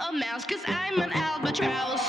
a mouse, cause I'm an albatross.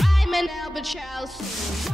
I'm an albatross.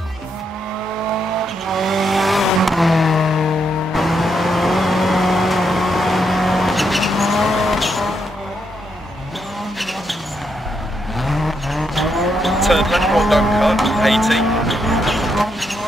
Turn left or don't cut, 80.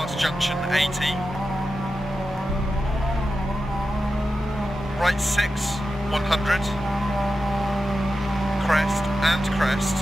Past junction 80. Right 6, 100. Crest and crest.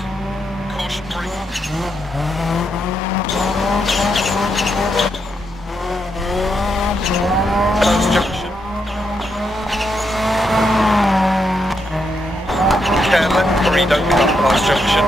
Caution brake. Past junction. Care left 3, don't cut past junction.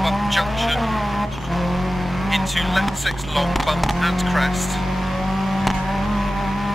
Up junction. Into left 6 long bump and crest.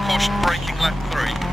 Caution braking left 3.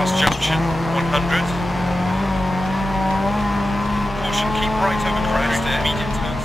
past junction 100. Caution, keep right over crest, medium turns.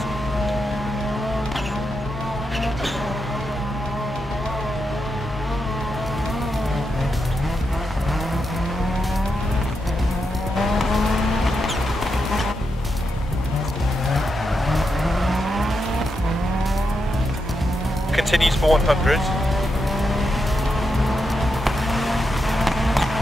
Continues for 100.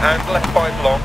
And left 5 long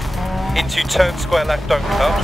into turn square left don't cut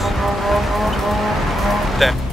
then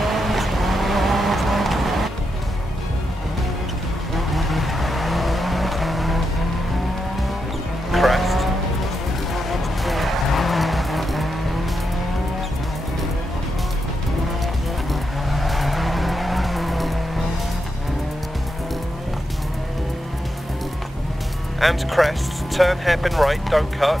And crest, turn hairpin right, don't cut.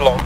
Long.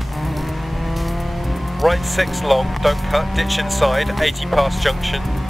Right six long, don't cut, ditch inside, 80 past junction.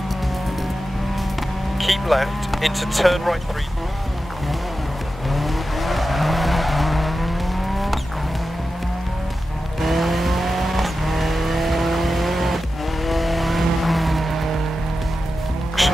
Keep left into turn right three.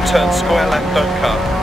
Turn square left, don't cut.